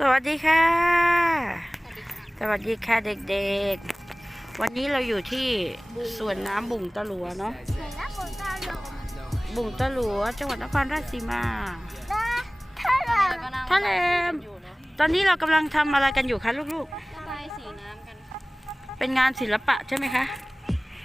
สวัสดีค่ะ สวัสดีค่ะเด็กๆ วันนี้เราอยู่ที่สวนน้ำบุ่งตะหลัวเนาะเหมือนนักบุญตาลงบุ่งตะหลัวจังหวัดนครราชสีมานะถ้าเราทะเลตอนนี้เรากำลังทำอะไรกันอยู่คะลูกระบายสีน้ำกันๆเป็นงานศิลปะใช่ไหมคะ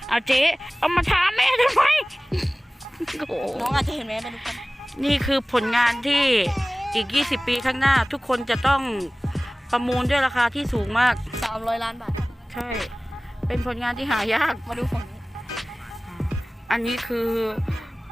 เอาเจ๊เอามาถามแม่ทำไมโอ้โหน้องอาจจะเห็นไหมเป็นกันนี่คือผลงานที่ อีก 20 ปีข้างหน้า ทุกคนจะต้องประมูลด้วยราคาที่สูงมากสามร้อยล้านบาท ใช่ เป็นผลงานที่หายาก มาดูฝั่งนี้ อันนี้คือ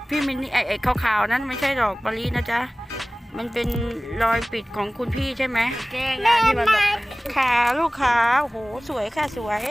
พี่มินนี่ไอ้ไอ้ขาวๆนั้นไม่ใช่ดอกมะลินะจ๊ะ มันเป็นรอยปิดของคุณพี่ใช่ไหมแก้งานที่มันแบบขาลูกขาโอ้โห สวยค่ะสวย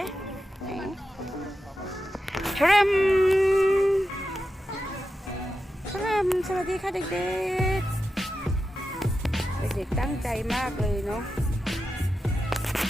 ทรมทรมสวัสดีค่ะเด็กๆ เด็กๆตั้งใจมากเลยเนาะ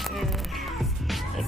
เออ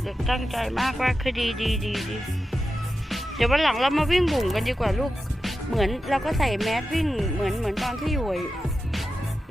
เด็กๆตั้งใจมากว่าคือดีดีดีดีเดี๋ยววันหลังเรามาวิ่งบุ่งกันดีกว่าลูก เหมือนเราก็ใส่แมสวิ่งเหมือนเหมือนตอนที่อยู่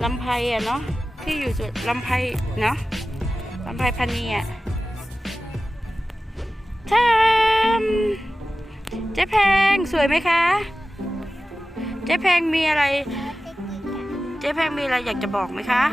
ลำไพอะเนาะที่อยู่สุดลำไพเนาะลำไพพันนีอะทำเจ๊แพงสวยไหมคะ เจ๊แพงมีอะไร เจ๊แพงมีอะไรอยากจะบอกไหมคะ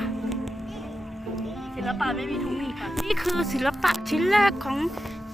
ศิลปะไม่มีทุกมีค่ะนี่คือศิลปะชิ้นแรกของ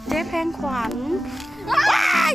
เจ๊แพงขวัญว้าย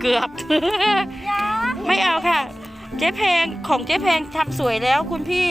เกือบ ไม่เอาค่ะ เจ๊แพงของเจ๊แพงทำสวยแล้วคุณพี่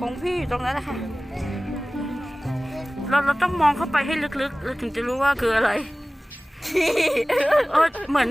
ของพี่อยู่ตรงนั้นนะคะเราเราต้องมองเข้าไปให้ลึกๆ เราถึงจะรู้ว่าคืออะไร เออเหมือน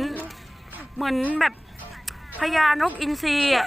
เหมือนแบบ พญานกอินทรีอะ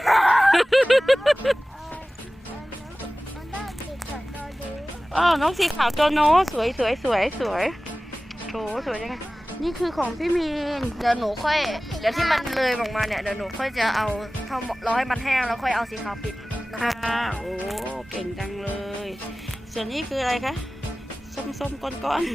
มันได้ติดกับตัวดูอ๋อนกสีขาวตัวโน้สวยสวยสวยสวยโถสวยจังไงนี่คือของพี่มีน เดี๋ยวหนูค่อย เดี๋ยวที่มันเลยออกมาเนี่ย เดี๋ยวหนูค่อยจะเอาทำรอให้มันแห้งแล้วค่อยเอาสีขาวปิดค่ะ โอ้เก่งจังเลย ส่วนนี้คืออะไรคะ ส้มส้มก้อนก้อนๆ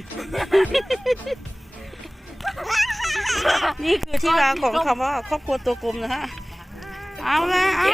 นี่คือที่มาของคำว่าครอบครัวตัวกลมนะฮะ เอาละเอา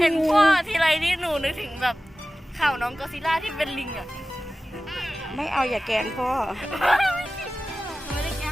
เห็นพ่อทีไรนี่หนูนึกถึงแบบข่าวน้องกอซิล่าที่เป็นลิงอะ ไม่เอาอย่าแกล้งพ่อไม่ได้แก้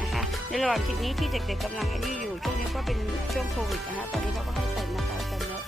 นะคะในระหว่างคลิปนี้ที่เด็กๆกำลังไอ้นี่อยู่ช่วงนี้ก็เป็นช่วงโควิดนะคะตอนนี้เขาก็ให้ใส่หน้ากากกันแล้ว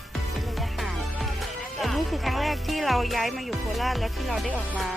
ระยะห่างอันนี้คือครั้งแรกที่เราย้ายมาอยู่โคราชแล้วที่เราได้ออกมา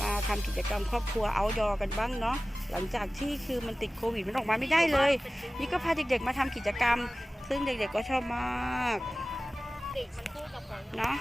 มาทำกิจกรรมครอบครัวเอาดอกันบ้างเนาะหลังจากที่คือมันติดโควิดมันออกมาไม่ได้เลย นี่ก็พาเด็กๆมาทำกิจกรรม ซึ่งเด็กๆก็ชอบมากเด็กมันคู่กับของเนาะ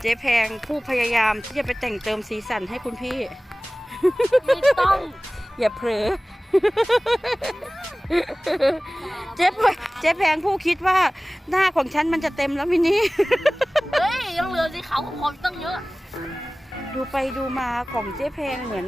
เจ๊แพงผู้พยายามที่จะไปแต่งเติมสีสันให้คุณพี่ ไม่ต้อง อย่าเผลอ เจ๊แพเจ๊แพงผู้คิดว่าหน้าของฉันมันจะเต็มแล้วมินี่ เฮ้ย ยังเหลือสีขาวของผมตั้งเยอะ ดูไปดูมาของเจ๊แพงเหมือน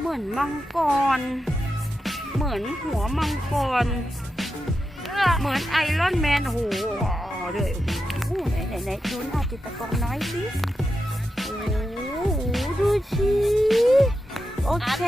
เหมือนมังกร เหมือนหัวมังกร เหมือนไอรอนแมนโอ้โหด้วยโอ้โหไหนไหนไหนดูหน้าจิตรกรน้อยสิโอ้โหดูสิโอเค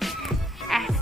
อะ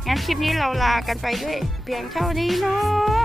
งั้นคลิปนี้เราลากันไปด้วยเพียงเท่านี้เนาะ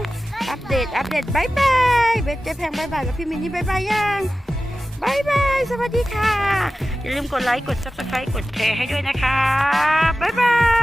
อัปเดตอัปเดตบายบายเบสเจ๊แพงบายบายแล้วพี่มินนี่บายบายยังบายบายสวัสดีค่ะ อย่าลืมกดไลค์กด subscribe กดแชร์ให้ด้วยนะคะบายบาย